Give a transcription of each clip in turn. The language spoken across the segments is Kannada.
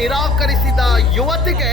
ನಿರಾಕರಿಸಿದ ಯುವತಿಗೆ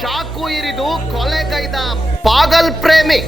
ಚಾಕು ಇರಿದು ಕೊಲೆಗೈದ ಪಾಗಲ್ ಪ್ರೇಮಿ.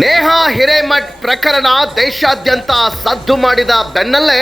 ನೇಹಾ ಹಿರೇಮಠ್ ಪ್ರಕರಣ ದೇಶಾದ್ಯಂತ ಸದ್ದು ಮಾಡಿದ ಬೆನ್ನಲ್ಲೇ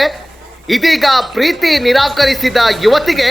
ಇದೀಗ ಪ್ರೀತಿ ನಿರಾಕರಿಸಿದ ಯುವತಿಗೆ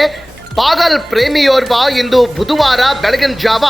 ಪಾಗಲ್ ಪ್ರೇಮಿಯೋರ್ವ ಇಂದು ಬುಧವಾರ ಬೆಳಗಿನ ಜಾವ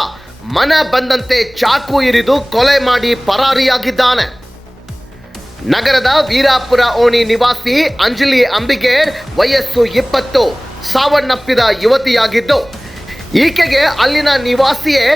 ಮನ ಬಂದಂತೆ ಚಾಕು ಇರಿದು ಕೊಲೆ ಮಾಡಿ ಪರಾರಿಯಾಗಿದ್ದಾನೆ. ನಗರದ ವೀರಾಪುರ ಓಣಿ ನಿವಾಸಿ ಅಂಜಲಿ ಅಂಬಿಗೇರ್ ವಯಸ್ಸು ಇಪ್ಪತ್ತು, ಸಾವನ್ನಪ್ಪಿದ ಯುವತಿಯಾಗಿದ್ದು, ಈಕೆಗೆ ಅಲ್ಲಿನ ನಿವಾಸಿಯೇ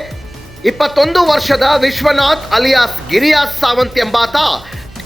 ಇಪ್ಪತ್ತೊಂದು ವರ್ಷದ ವಿಶ್ವನಾಥ್ ಅಲಿಯಾಸ್ ಗಿರಿಯಾಸ್ ಸಾವಂತ್ ಎಂಬಾತ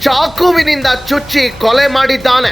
ಚಾಕುವಿನಿಂದ ಚುಚ್ಚಿ ಕೊಲೆ ಮಾಡಿದ್ದಾನೆ.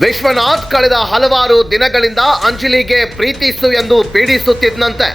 ವಿಶ್ವನಾಥ್ ಕಳೆದ ಹಲವಾರು ದಿನಗಳಿಂದ ಅಂಜಲಿಗೆ ಪ್ರೀತಿಸು ಎಂದು ಪೀಡಿಸುತ್ತಿದ್ದಂತೆ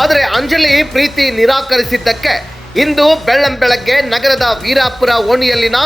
ಆದರೆ ಅಂಜಲಿ ಪ್ರೀತಿ ನಿರಾಕರಿಸಿದ್ದಕ್ಕೆ ಇಂದು ಬೆಳ್ಳಂಬೆಳಗ್ಗೆ ನಗರದ ವೀರಾಪುರ ಓಣಿಯಲ್ಲಿನ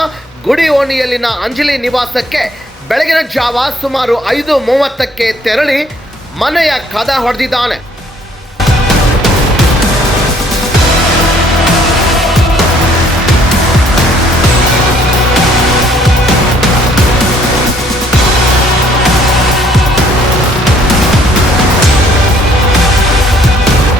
ಗುಡಿ ಓಣಿಯಲ್ಲಿನ ಅಂಜಲಿ ನಿವಾಸಕ್ಕೆ ಬೆಳಗಿನ ಜಾವ ಸುಮಾರು ಐದು ಮೂವತ್ತಕ್ಕೆ ತೆರಳಿ ಮನೆಯ ಕದ ಹೊಡೆದಿದ್ದಾನೆ.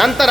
ನಂತರ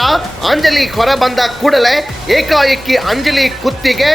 ಅಂಜಲಿ ಹೊರಬಂದ ಕೂಡಲೇ ಏಕಾಏಕಿ ಅಂಜಲಿ ಕುತ್ತಿಗೆ,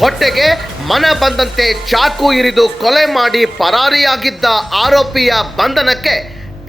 ಹೊಟ್ಟೆಗೆ ಮನ ಬಂದಂತೆ ಚಾಕು ಇರಿದು ಕೊಲೆ ಮಾಡಿ ಪರಾರಿಯಾಗಿದ್ದ ಆರೋಪಿಯ ಬಂಧನಕ್ಕೆ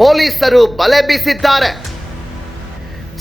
ಪೊಲೀಸರು ಬಲೆ ಬೀಸಿದ್ದಾರೆ.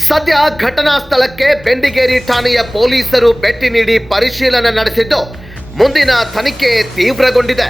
ಸದ್ಯ ಘಟನಾ ಸ್ಥಳಕ್ಕೆ ಬೆಂಡಿಗೇರಿ ಠಾಣೆಯ ಪೊಲೀಸರು ಭೇಟಿ ನೀಡಿ ಪರಿಶೀಲನೆ ನಡೆಸಿದ್ದು, ಮುಂದಿನ ತನಿಖೆ ತೀವ್ರಗೊಂಡಿದೆ.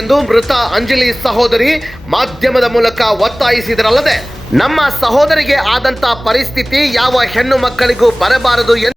ಎಂದು ಮೃತ ಅಂಜಲಿ ಸಹೋದರಿ ಮಾಧ್ಯಮದ ಮೂಲಕ ಒತ್ತಾಯಿಸಿದರಲ್ಲದೆ, ನಮ್ಮ ಸಹೋದರಿಗೆ ಆದಂತ ಪರಿಸ್ಥಿತಿ ಯಾವ ಹೆಣ್ಣು ಮಕ್ಕಳಿಗೂ ಬರಬಾರದು ಎಂದು